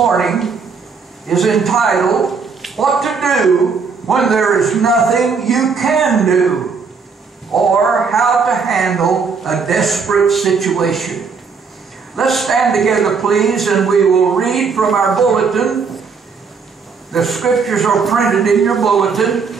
morning is entitled, What to Do When There Is Nothing You Can Do, or How to Handle a Desperate Situation. Let's stand together, please, and we will read from our bulletin. The scriptures are printed in your bulletin.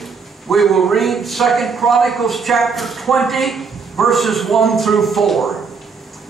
We will read 2 Chronicles chapter 20, verses 1 through 4.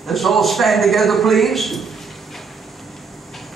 Let's all stand together, please.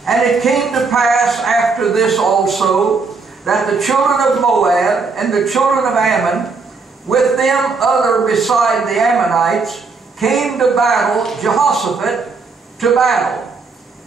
And it came to pass after this also that the children of Moab and the children of Ammon, with them other beside the Ammonites, came to battle Jehoshaphat to battle.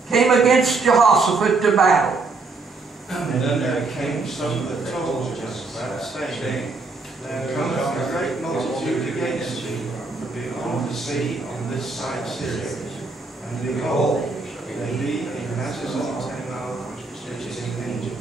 Came against Jehoshaphat to battle. And then there came some of that told Jehoshaphat, saying, There cometh a great multitude against thee from beyond the sea on this side Syria. And behold, they be in Hazazon Tamar, which is in En-gedi.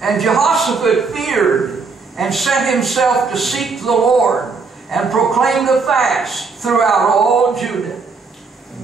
And Jehoshaphat feared and set himself to seek the Lord and proclaim the fast throughout all Judah.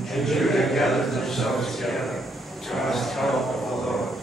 And Judah gathered themselves together to ask help of the Lord.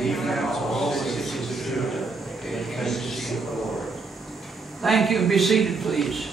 Even out of all the cities of Judah, they came to seek the Lord. Thank you. Be seated, please.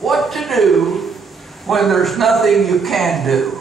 What to do when there's nothing you can do?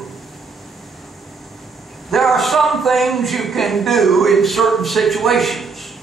There are some things you can do in certain situations.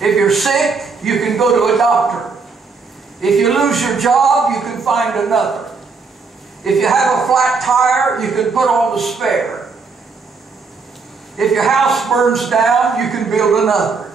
If you're sick, you can go to a doctor. If you lose your job, you can find another. If you have a flat tire, you can put on the spare. If your house burns down, you can build another.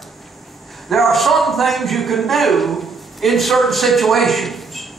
There are some things you can do in certain situations.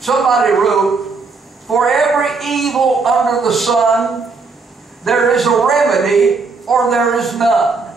Somebody wrote, For every evil under the sun, there is a remedy or there is none.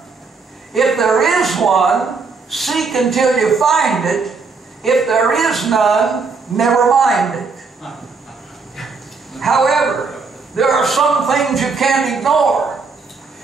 If there is one, seek until you find it. If there is none, never mind it. However, there are some things you can't ignore.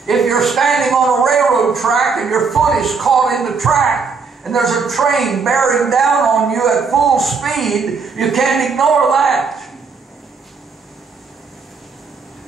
If you're standing on a railroad track and your foot is caught in the track and there's a train bearing down on you at full speed, you can't ignore that.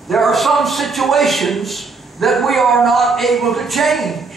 There are some situations that we are not able to change.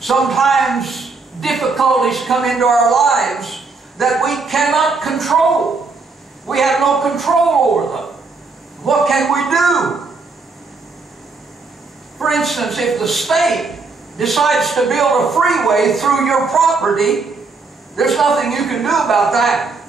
Sometimes difficulties come into our lives that we cannot control. We have no control over them. What can we do? For instance, if the state decides to build a freeway through your property, there's nothing you can do about that.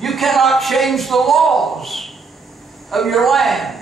You cannot change the laws of your land.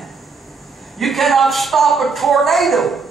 You cannot stop a tornado.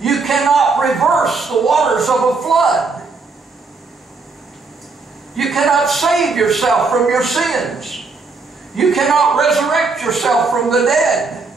You cannot reverse the waters of a flood. You cannot save yourself from your sins. You cannot resurrect yourself from the dead.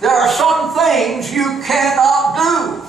There are some things you cannot do.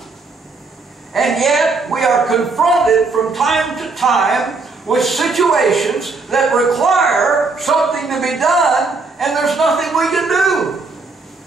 And yet we are confronted from time to time with situations that require something to be done and there's nothing we can do.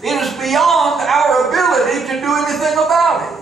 It is beyond our ability to do anything about it.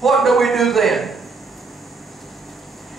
What do we do then?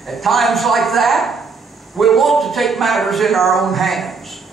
At times like that, we want to take matters in our own hands.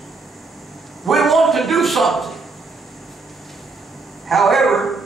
We want to do something. However,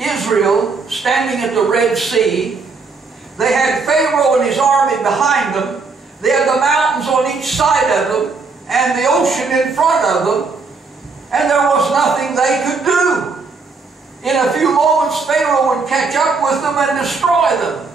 Israel, standing at the Red Sea, they had Pharaoh and his army behind them. They had the mountains on each side of them and the ocean in front of them. And there was nothing they could do. In a few moments, Pharaoh would catch up with them and destroy them.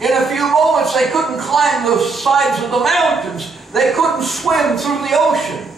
In a few moments, they couldn't climb the sides of the mountains. They couldn't swim through the ocean.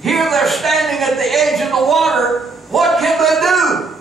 Here they're standing at the edge of the water. What can they do?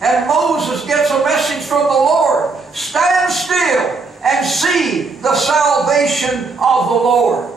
And Moses gets a message from the Lord. Stand still and see the salvation of the Lord.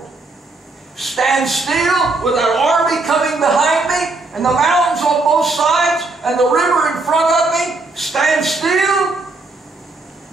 Stand still with an army coming behind me and the mountains on both sides and the river in front of me. Stand still?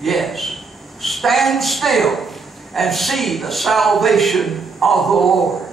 Yes. Stand still and see the salvation of the Lord.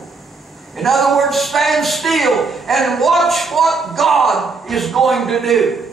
In other words, stand still and watch what God is going to do.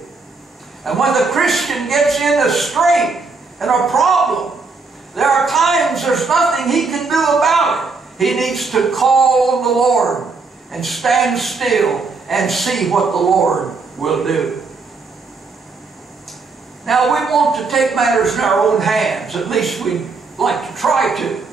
And when the Christian gets in a strait and a problem, there are times there's nothing he can do about it. He needs to call on the Lord and stand still and see what the Lord will do. Now, we want to take matters in our own hands. At least we like to try to.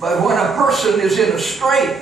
But when a person is in a strait,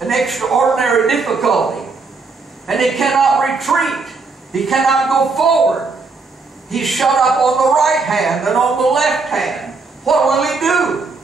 an extraordinary difficulty, and he cannot retreat, he cannot go forward, he's shut up on the right hand and on the left hand, what will he do?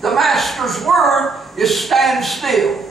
The Master's word is stand still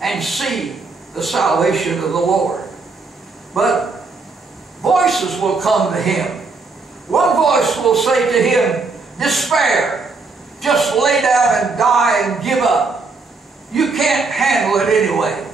and see the salvation of the Lord. But voices will come to him. One voice will say to him, despair, just lay down and die and give up. You can't handle it anyway.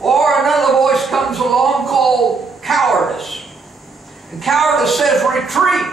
Or another voice comes along called cowardice. And cowardice says retreat.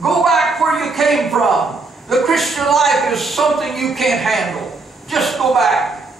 Go back where you came from. The Christian life is something you can't handle. Just go back.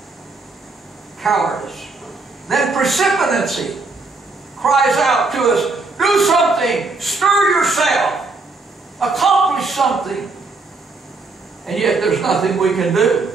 Cowardice. Then precipitancy cries out to us, do something, stir yourself, accomplish something. And yet there's nothing we can do.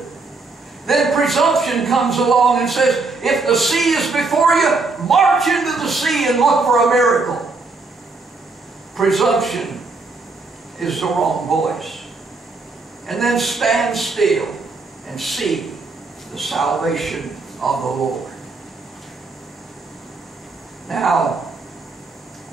Then presumption comes along and says, if the sea is before you, march into the sea and look for a miracle. Presumption is the wrong voice. And then stand still and see the salvation of the Lord. Now,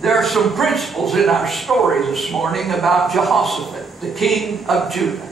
there are some principles in our story this morning about Jehoshaphat, the king of Judah.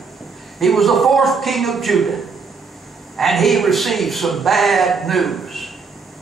He was the fourth king of Judah, and he received some bad news.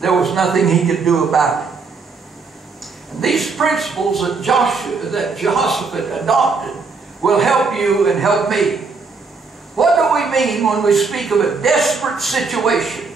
There was nothing he could do about it. These principles that, Joshua, that Jehoshaphat adopted will help you and help me. What do we mean when we speak of a desperate situation?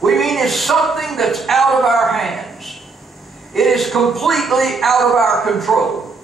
We mean it's something that's out of our hands. It is completely out of our control,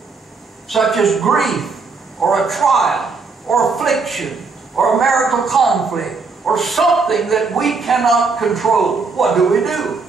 such as grief, or a trial, or affliction, or a marital conflict, or something that we cannot control. What do we do?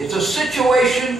It's a situation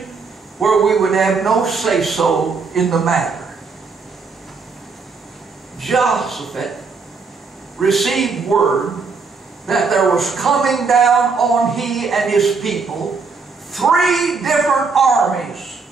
where we would have no say-so in the matter. Jehoshaphat received word that there was coming down on he and his people three different armies,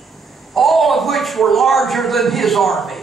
all of which were larger than his army.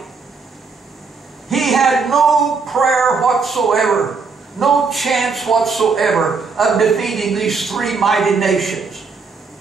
He had no prayer whatsoever, no chance whatsoever of defeating these three mighty nations.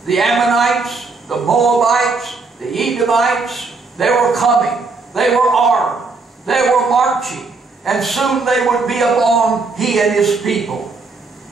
The Ammonites, the Moabites, the Edomites, they were coming. They were armed. They were marching. And soon they would be upon he and his people.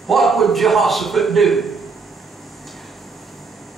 What would Jehoshaphat do?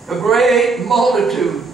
A great multitude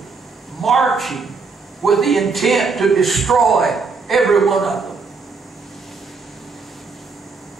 marching with the intent to destroy every one of them.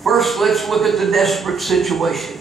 First, let's look at the desperate situation.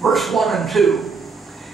Verse 1 and 2.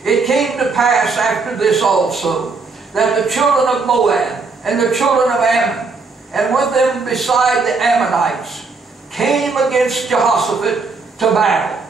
It came to pass after this also that the children of Moab and the children of Ammon, and with them beside the Ammonites, came against Jehoshaphat to battle.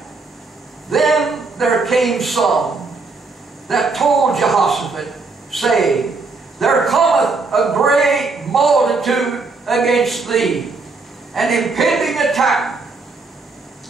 Then there came some that told Jehoshaphat, saying, There cometh a great multitude against thee, an impending attack,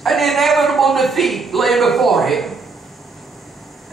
an inevitable defeat lay before him.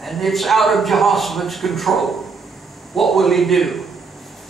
And it's out of Jehoshaphat's control. What will he do?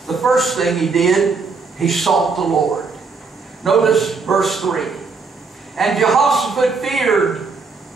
The first thing he did, he sought the Lord. Notice verse 3. And Jehoshaphat feared,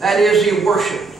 that is, he worshipped,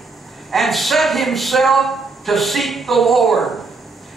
and set himself to seek the Lord,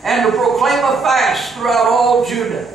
and to proclaim a fast throughout all Judah.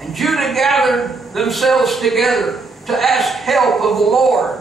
And Judah gathered themselves together to ask help of the Lord.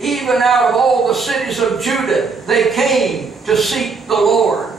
Even out of all the cities of Judah, they came to seek the Lord.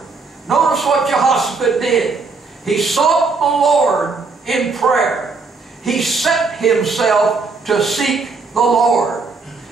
Notice what Jehoshaphat did. He sought the Lord in prayer. He set himself to seek the Lord.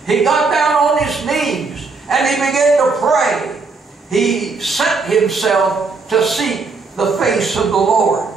He got down on his knees and he began to pray. He set himself to seek the face of the Lord.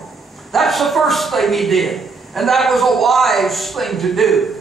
That's the first thing he did. And that was a wise thing to do.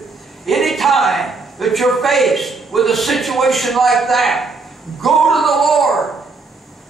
Any time that you're faced with a situation like that, go to the Lord.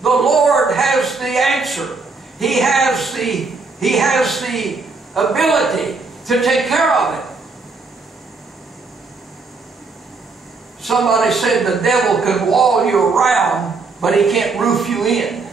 The Lord has the answer. He has the, he has the ability to take care of it. Somebody said the devil can wall you around, but he can't roof you in.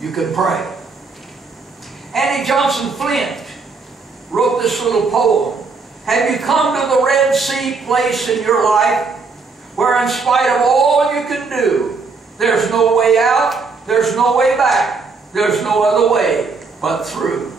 You can pray. Annie Johnson Flint wrote this little poem. Have you come to the Red Sea place in your life where in spite of all you can do, there's no way out, there's no way back, there's no other way but through.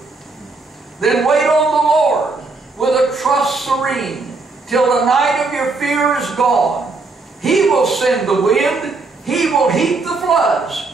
Then wait on the Lord with a trust serene till the night of your fear is gone. He will send the wind, He will heap the floods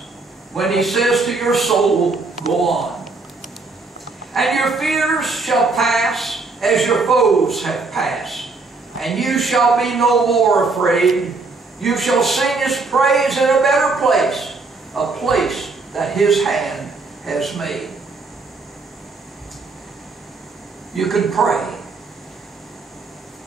when He says to your soul, go on. And your fears shall pass as your foes have passed, and you shall be no more afraid. You shall sing His praise in a better place, a place that His hand has made. You can pray.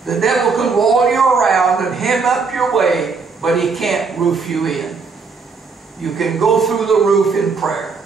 The devil can wall you around and hem up your way, but he can't roof you in. You can go through the roof in prayer.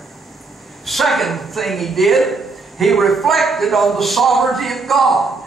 Second thing he did, he reflected on the sovereignty of God.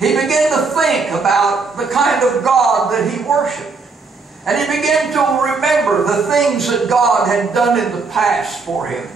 He began to think about the kind of God that he worshiped. And he began to remember the things that God had done in the past for him.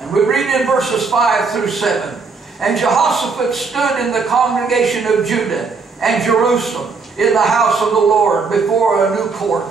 And we read in verses 5 through 7. And Jehoshaphat stood in the congregation of Judah and Jerusalem in the house of the Lord before a new court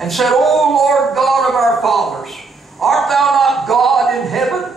and said, O Lord God of our fathers, art thou not God in heaven?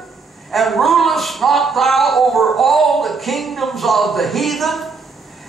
And rulest not thou over all the kingdoms of the heathen?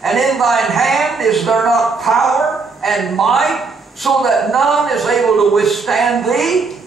And in thine hand is there not power and might, so that none is able to withstand thee?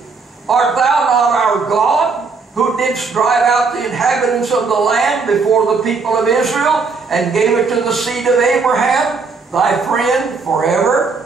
Art thou not our God, who didst drive out the inhabitants of the land before the people of Israel, and gave it to the seed of Abraham, thy friend, forever?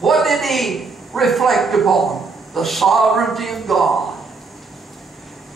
What did he reflect upon? The sovereignty of God.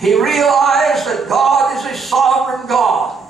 He realized that God is a sovereign God,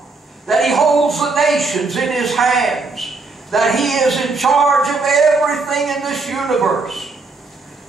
that He holds the nations in His hands, that He is in charge of everything in this universe.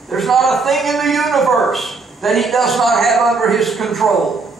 There's not a thing in the universe that He does not have under His control.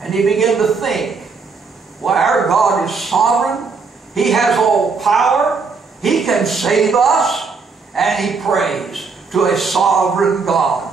And he began to think, why, our God is sovereign. He has all power. He can save us. And he prays to a sovereign God.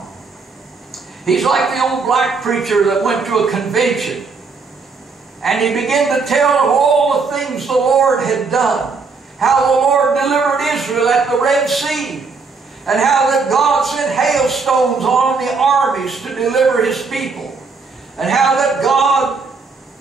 He's like the old black preacher that went to a convention. And he began to tell of all the things the Lord had done. How the Lord delivered Israel at the Red Sea. And how that God sent hailstones on the armies to deliver His people. And how that God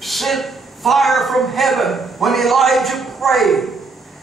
sent fire from heaven when Elijah prayed.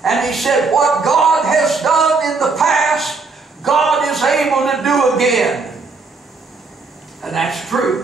And he said, what God has done in the past, God is able to do again. And that's true.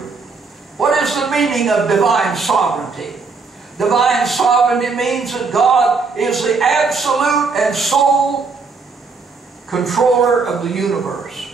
What is the meaning of divine sovereignty? Divine sovereignty means that God is the absolute and sole controller of the universe.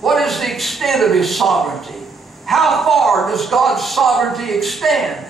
What is the extent of His sovereignty? How far does God's sovereignty extend?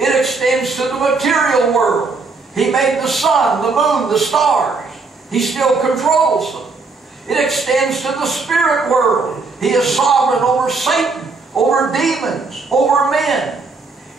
It extends to the material world. He made the sun, the moon, the stars. He still controls them. It extends to the spirit world. He is sovereign over Satan, over demons, over men.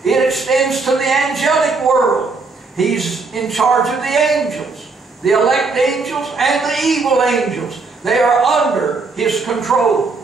It extends to the angelic world. He's in charge of the angels, the elect angels and the evil angels. They are under His control.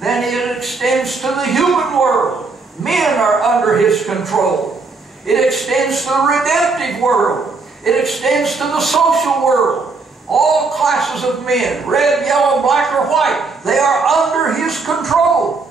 Then it extends to the human world. Men are under His control. It extends to the redemptive world. It extends to the social world. All classes of men, red, yellow, black, or white, they are under His control.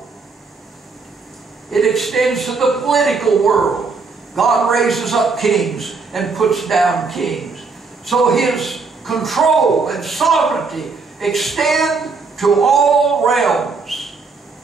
It extends to the political world. God raises up kings and puts down kings. So His control and sovereignty extend to all realms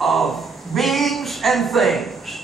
of beings and things.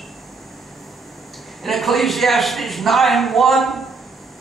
In Ecclesiastes 9.1,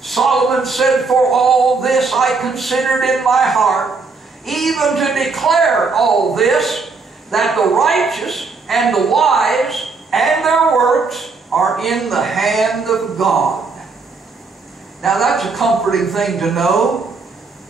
Solomon said, For all this I considered in my heart, even to declare all this, that the righteous and the wise and their works are in the hand of God. Now that's a comforting thing to know,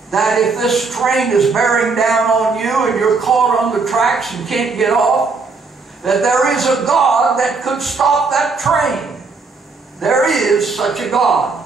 that if this train is bearing down on you and you're caught on the tracks and can't get off, that there is a God that could stop that train. There is such a God.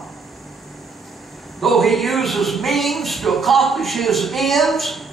Though he uses means to accomplish his ends,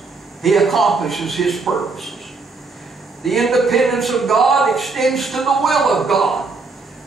he accomplishes his purposes. The independence of God extends to the will of God.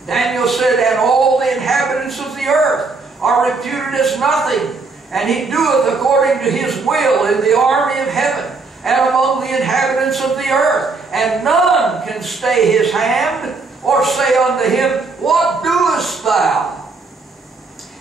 Daniel said, And all the inhabitants of the earth are reputed as nothing, and he doeth according to his will in the army of heaven and among the inhabitants of the earth. And none can stay his hand or say unto him, What doest thou?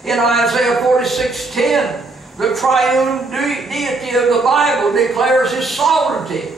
In Isaiah 46:10, the triune deity of the Bible declares his sovereignty.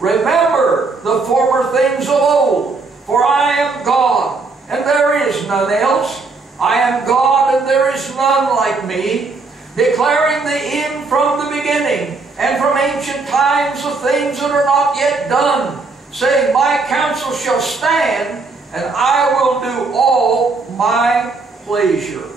Remember the former things of old, for I am God, and there is none else. I am God, and there is none like me, declaring the end from the beginning, and from ancient times of things that are not yet done, saying, My counsel shall stand, and I will do all my pleasure.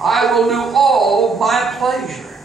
I will do all my pleasure.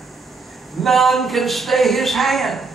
None can stay his hand.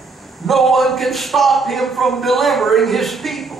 No one can stop him from delivering his people.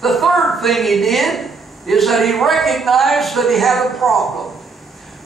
The third thing he did is that he recognized that he had a problem.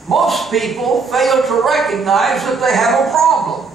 Most people fail to recognize that they have a problem.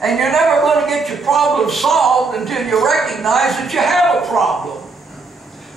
And you're never going to get your problem solved until you recognize that you have a problem.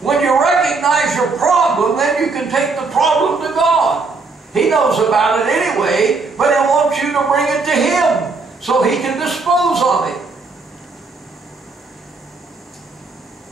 When you recognize your problem, then you can take the problem to God. He knows about it anyway, but He wants you to bring it to Him so He can dispose of it.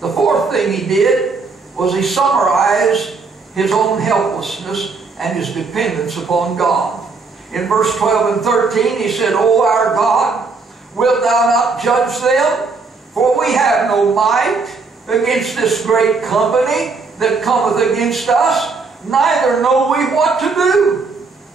The fourth thing He did was He summarized His own helplessness and His dependence upon God. In verse 12 and 13, He said, O our God, wilt Thou not judge them? For we have no might against this great company that cometh against us, neither know we what to do.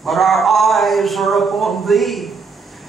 But our eyes are upon thee.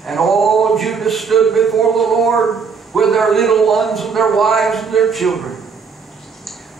And all Judah stood before the Lord with their little ones and their wives and their children.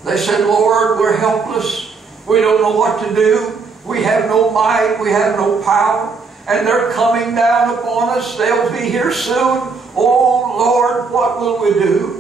They said, Lord, we're helpless. We don't know what to do. We have no might. We have no power. And they're coming down upon us. They'll be here soon. Oh, Lord, what will we do?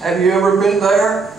Have you ever been there?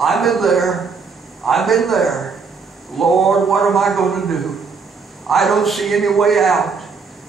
I've been there. I've been there. Lord, what am I going to do? I don't see any way out.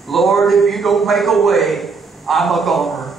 Lord, if you don't make a way, I'm a goner.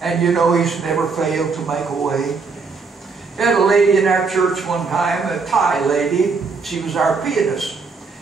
And you know He's never failed to make a way. We had a lady in our church one time, a Thai lady. She was our pianist.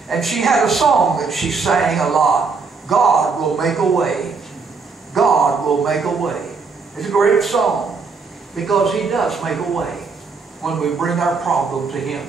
And she had a song that she sang a lot. God will make a way. God will make a way. It's a great song because He does make a way when we bring our problem to Him.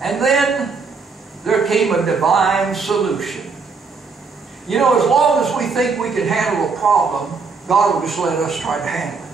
And then there came a divine solution. You know, as long as we think we can handle a problem, God will just let us try to handle it.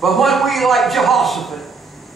But when we, like Jehoshaphat,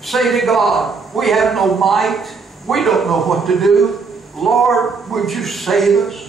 say to God, we have no might, we don't know what to do, Lord, would you save us?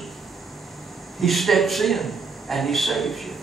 He steps in and He saves you.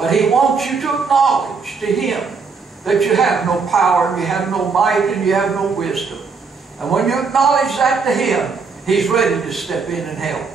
But He wants you to acknowledge to Him that you have no power and you have no might and you have no wisdom. And when you acknowledge that to Him, He's ready to step in and help.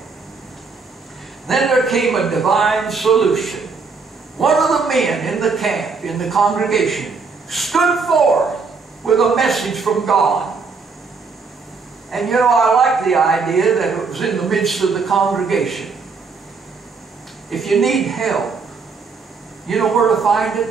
Then there came a divine solution. One of the men in the camp, in the congregation, stood forth with a message from God. And you know, I like the idea that it was in the midst of the congregation. If you need help, you know where to find it?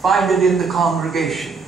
Find it in the congregation.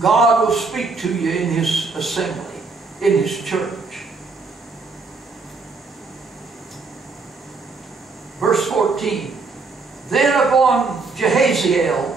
God will speak to you in His assembly, in His church. Verse 14. Then upon Jehaziel,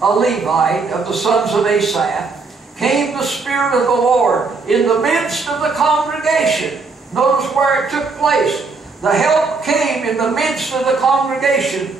a Levite of the sons of Asaph, came the Spirit of the Lord in the midst of the congregation. Notice where it took place. The help came in the midst of the congregation.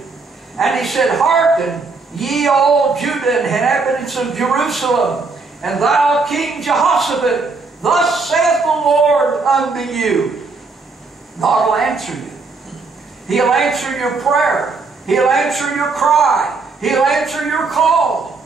And he said, Hearken, ye all Judah and inhabitants of Jerusalem, and thou King Jehoshaphat, thus saith the Lord unto you. God will answer you. He'll answer your prayer. He'll answer your cry. He'll answer your call.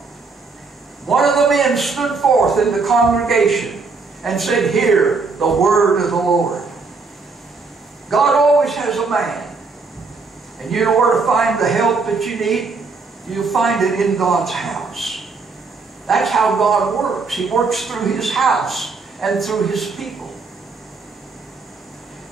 One of the men stood forth in the congregation and said, Hear the word of the Lord. God always has a man And you know where to find the help that you need? You find it in God's house. That's how God works. He works through His house and through His people.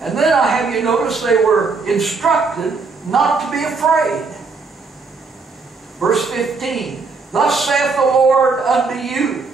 And then I have you notice they were instructed not to be afraid. Verse 15, Thus saith the Lord unto you,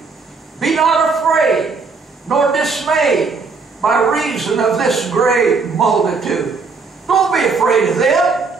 Be not afraid, nor dismayed by reason of this great multitude. Don't be afraid of them.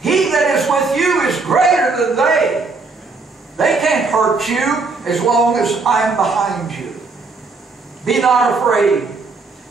He that is with you is greater than they. They can't hurt you as long as I'm behind you. Be not afraid.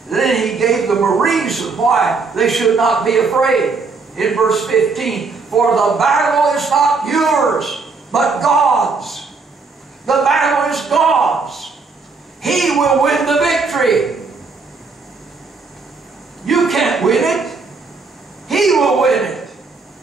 Then he gave them a reason why they should not be afraid. In verse 15, For the battle is not yours, but God's. The battle is God's. He will win the victory. You can't win it. He will win it.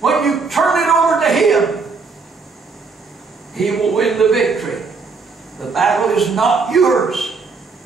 When you turn it over to Him, He will win the victory. The battle is not yours,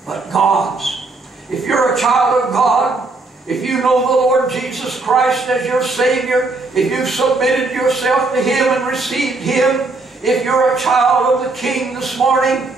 but God's. If you're a child of God, if you know the Lord Jesus Christ as your Savior, if you've submitted yourself to Him and received Him, if you're a child of the King this morning,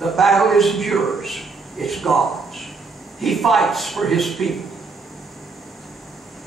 the battle isn't yours, it's God's. He fights for His people.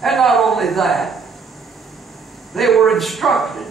And not only that, they were instructed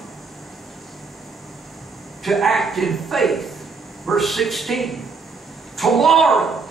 to act in faith. Verse 16. Tomorrow,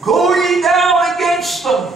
go ye down against them.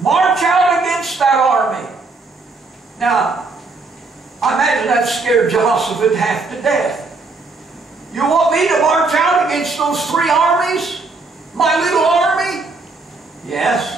March out against that army. Now, I imagine that scared Jehoshaphat half to death. You want me to march out against those three armies? My little army? Yes.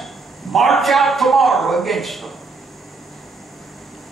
March out tomorrow against them.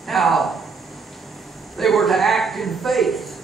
Now, they were to act in faith.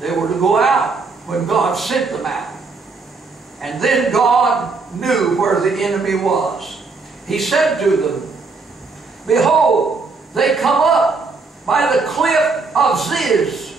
They were to go out when God sent them out. And then God knew where the enemy was. He said to them, Behold, they come up by the cliff of Ziz,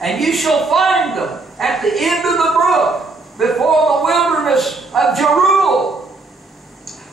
and you shall find them at the end of the brook before the wilderness of Jeruel.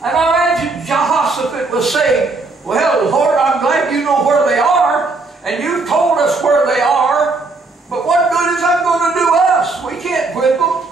And I imagine Jehoshaphat was saying, Well, Lord, I'm glad you know where they are, and you've told us where they are, but what good is that going to do us? We can't whip them.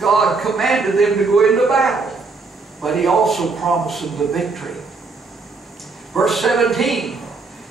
God commanded them to go into battle, but He also promised them the victory. Verse 17,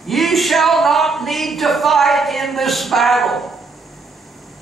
Ye shall not need to fight in this battle.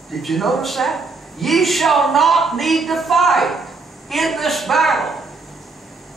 Did you notice that? Ye shall not need to fight in this battle.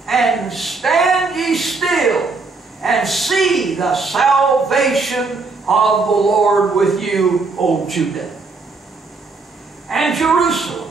And stand ye still and see the salvation of the Lord with you, O Judah. And Jerusalem,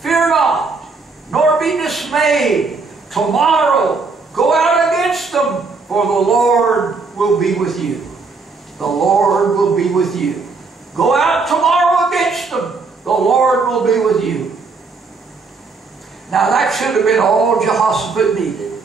fear not, nor be dismayed. Tomorrow go out against them, for the Lord will be with you. The Lord will be with you. Go out tomorrow against them. The Lord will be with you. Now that should have been all Jehoshaphat needed.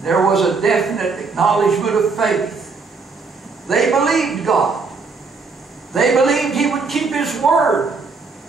There was a definite acknowledgement of faith. They believed God. They believed He would keep His word.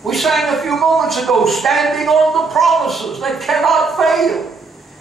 We sang a few moments ago, standing on the promises that cannot fail.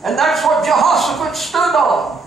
And that's what Jehoshaphat stood on.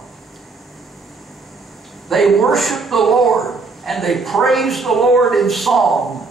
They worshiped the Lord and they praised the Lord in song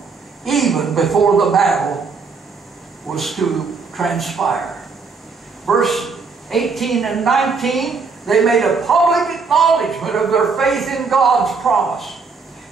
even before the battle was to transpire. Verse 18 and 19, they made a public acknowledgement of their faith in God's promise.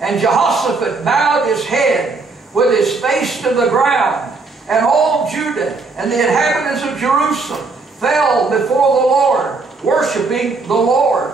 And Jehoshaphat bowed his head with his face to the ground, and all Judah and the inhabitants of Jerusalem fell before the Lord, worshiping the Lord.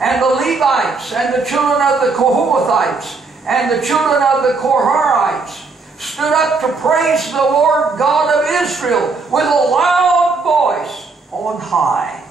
And the Levites and the children of the Kohathites and the children of the Korharites stood up to praise the Lord God of Israel with a loud voice on high.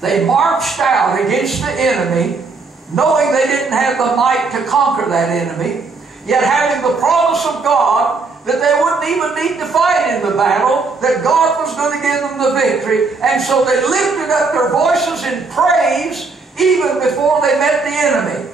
They marched out against the enemy, knowing they didn't have the might to conquer that enemy, yet having the promise of God that they wouldn't even need to fight in the battle, that God was going to give them the victory. And so they lifted up their voices in praise even before they met the enemy.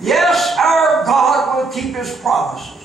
Yes, our God will keep His promises.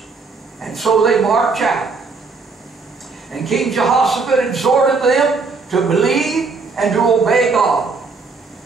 And so they march out. And King Jehoshaphat exhorted them to believe and to obey God.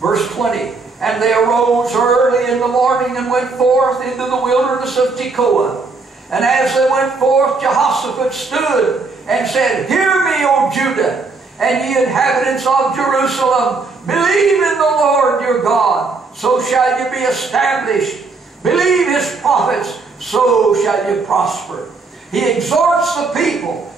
Verse 20, And they arose early in the morning and went forth into the wilderness of Tekoa. And as they went forth, Jehoshaphat stood and said, Hear me, O Judah, and ye inhabitants of Jerusalem, believe in the Lord your God, so shall ye be established. Believe his prophets, so shall you prosper. He exhorts the people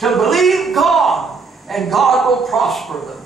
to believe God, and God will prosper them.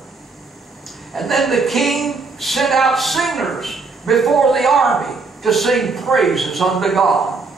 And then the king sent out singers before the army to sing praises unto God.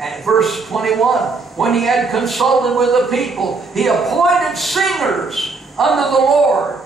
And verse 21, when he had consulted with the people, he appointed singers unto the Lord,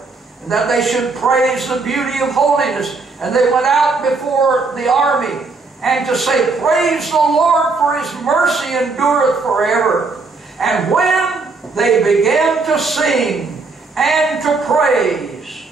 that they should praise the beauty of holiness. And they went out before the army and to say, Praise the Lord, for his mercy endureth forever. And when they began to sing and to praise,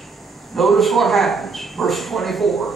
notice what happens. Verse 24.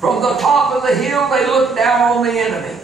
From the top of the hill they looked down on the enemy.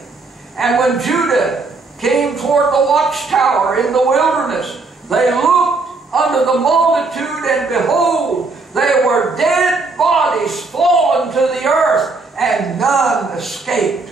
And when Judah came toward the watchtower in the wilderness, they looked unto the multitude, and behold, they were dead bodies fallen to the earth, and none escaped.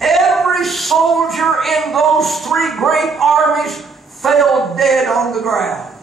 Every soldier in those three great armies fell dead on the ground.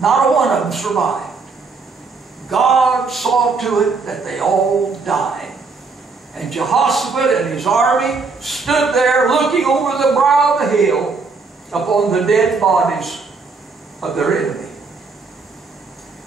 Not a one of them survived. God saw to it that they all died. And Jehoshaphat and his army stood there looking over the brow of the hill upon the dead bodies of their enemy.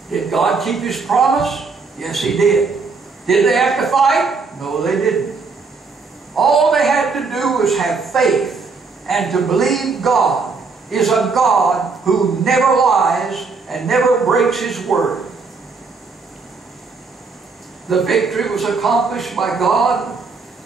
Did God keep His promise? Yes, He did. Did they have to fight? No, they didn't. All they had to do was have faith and to believe God is a God who never lies and never breaks His word. The victory was accomplished by God.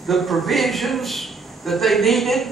The provisions that they needed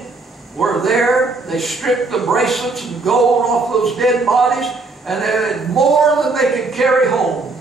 were there. They stripped the bracelets and gold off those dead bodies, and they had more than they could carry home.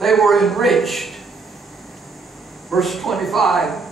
They were enriched. Verse 25.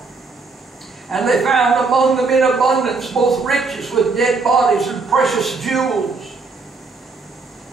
And they found among them in abundance both riches with dead bodies and precious jewels.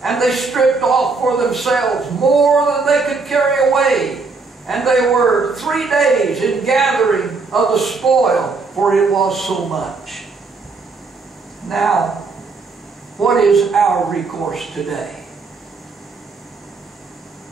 And they stripped off for themselves more than they could carry away. And they were three days in gathering of the spoil, for it was so much. Now, what is our recourse today?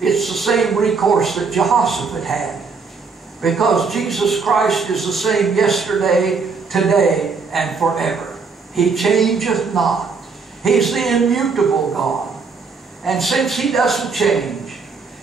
It's the same recourse that Jehoshaphat had. Because Jesus Christ is the same yesterday, today, and forever. He changeth not. He's the immutable God. And since He doesn't change,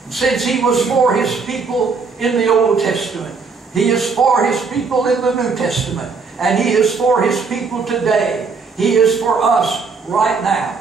since He was for His people in the Old Testament, He is for His people in the New Testament, and He is for His people today. He is for us right now.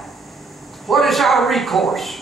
What is our recourse?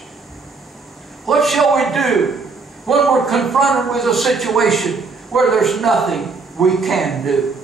What shall we do when we're confronted with a situation where there's nothing we can do?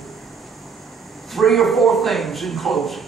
Three or four things in closing.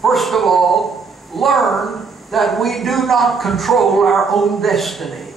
First of all, learn that we do not control our own destiny.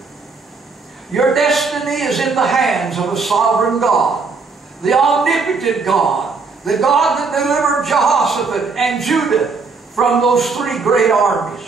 Your destiny is in the hands of a sovereign God, the omnipotent God, the God that delivered Jehoshaphat and Judah from those three great armies.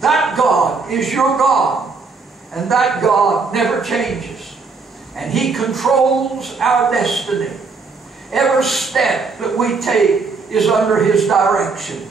That God is your God. And that God never changes. And He controls our destiny. Every step that we take is under His direction.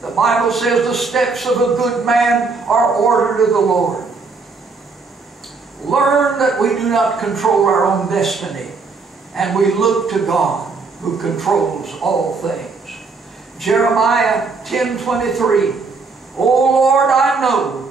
The Bible says the steps of a good man are ordered of the Lord. Learn that we do not control our own destiny. And we look to God who controls all things. Jeremiah 10.23 O Lord, I know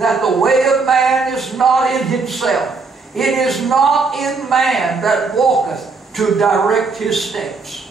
that the way of man is not in himself. It is not in man that walketh to direct his steps.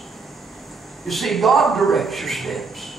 You see, God directs your steps.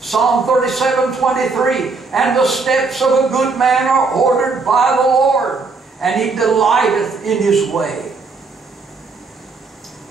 Psalm 37, 23, And the steps of a good man are ordered by the Lord, and he delighteth in his way.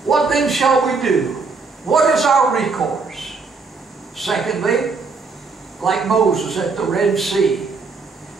What then shall we do? What is our recourse? Secondly, like Moses at the Red Sea.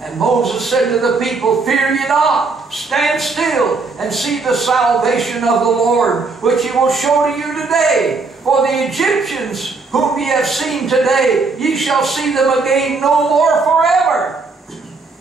And Moses said to the people, Fear ye not, stand still, and see the salvation of the Lord, which he will show to you today. For the Egyptians whom ye have seen today, ye shall see them again no more forever.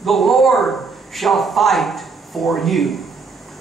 The Lord shall fight for you.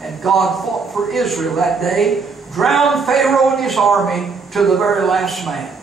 And God fought for Israel that day, drowned Pharaoh and his army to the very last man.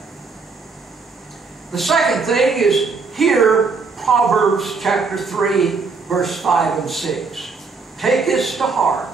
The second thing is hear Proverbs chapter 3, verse 5 and 6. Take this to heart.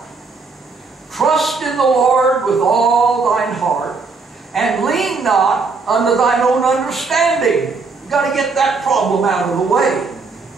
Trust in the Lord with all thine heart, and lean not unto thine own understanding. You've got to get that problem out of the way.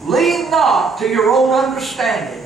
Lean not to your own understanding.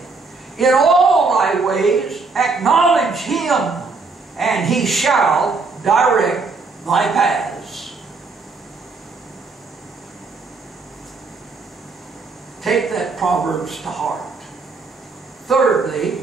In all thy ways acknowledge him, and he shall direct thy paths. Take that Proverbs to heart. Thirdly,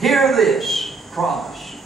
hear this promise.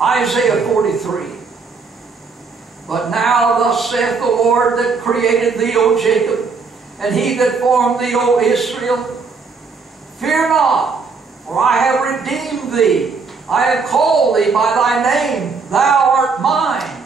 Isaiah 43. But now thus saith the Lord that created thee, O Jacob, and he that formed thee, O Israel, Fear not, for I have redeemed thee. I have called thee by thy name. Thou art mine.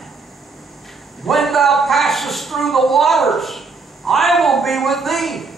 When thou passest through the waters, I will be with thee.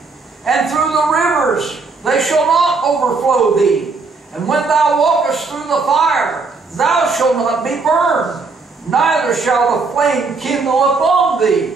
And through the rivers, they shall not overflow thee. And when thou walkest through the fire, thou shalt not be burned, neither shall the flame kindle upon thee.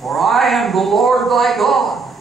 For I am the Lord thy God,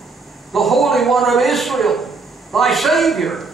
the Holy One of Israel, thy Savior.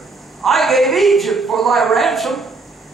I gave Egypt for thy ransom,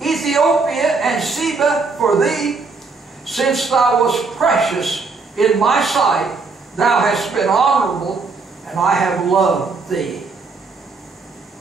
Ethiopia and Seba for thee. Since thou wast precious in my sight, thou hast been honorable, and I have loved thee.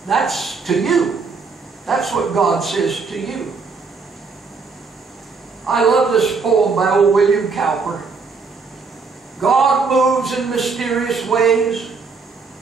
That's to you. That's what God says to you. I love this poem by old William Cowper. God moves in mysterious ways,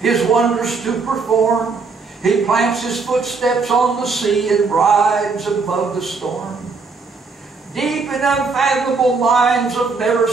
His wonders to perform. He plants His footsteps on the sea and rides above the storm. Deep and unfathomable minds of never,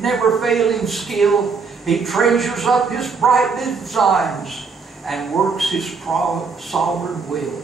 never failing skill, He treasures up His bright designs and works His sovereign will.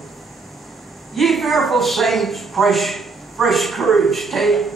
Ye fearful saints, fresh, fresh courage take.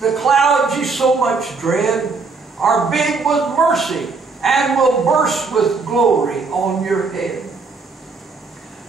The clouds ye so much dread are big with mercy and will burst with glory on your head.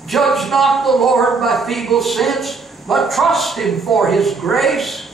Judge not the Lord by feeble sense, but trust Him for His grace.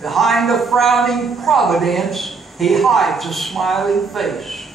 Behind the frowning providence, He hides a smiling face.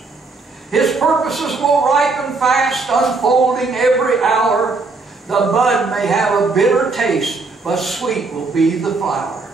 His purposes will ripen fast, unfolding every hour. The bud may have a bitter taste, but sweet will be the flower.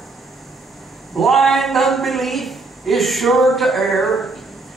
Blind unbelief is sure to err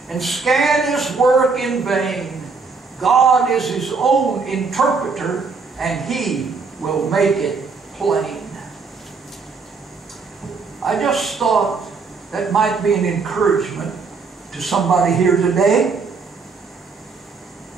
and scan his work in vain. God is his own interpreter, and he will make it I just thought that might be an encouragement to somebody here today.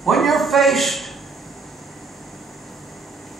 When you're faced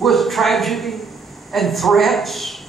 with tragedy and threats,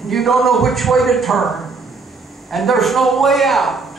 and you don't know which way to turn, and there's no way out,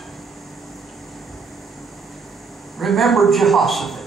remember Jehoshaphat.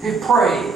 He prayed.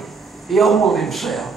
He humbled himself.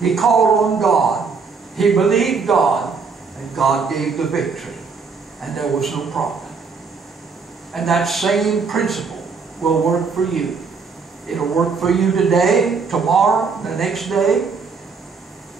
He called on God. He believed God, and God gave the victory. And there was no problem. And that same principle will work for you. It'll work for you today, tomorrow, the next day.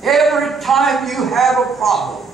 Every time you have a problem,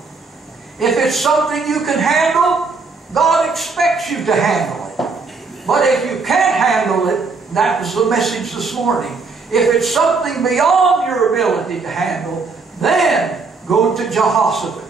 if it's something you can handle, God expects you to handle it. But if you can't handle it, that was the message this morning. If it's something beyond your ability to handle, then go to Jehoshaphat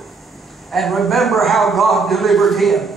and remember how God delivered him.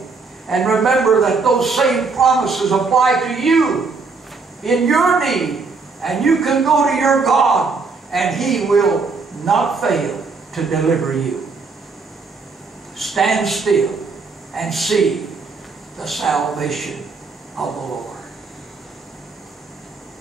And remember that those same promises apply to you in your need. And you can go to your God and He will not fail to deliver you. Stand still and see the salvation of the Lord.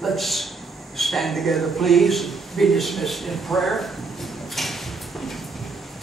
Let's stand together, please, be dismissed in prayer.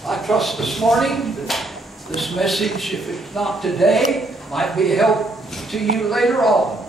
I trust this morning that this message, if it's not today, might be a help to you later on.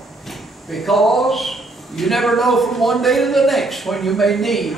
Because you never know from one day to the next when you may need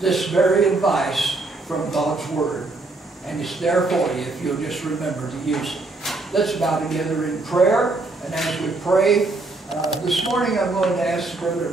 this very advice from God's Word. And it's there for you if you'll just remember to use it. Let's bow together in prayer. And as we pray, Uh, This morning, I'm going to ask Brother,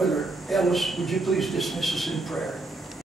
Brother Ellis, would you please dismiss us in prayer?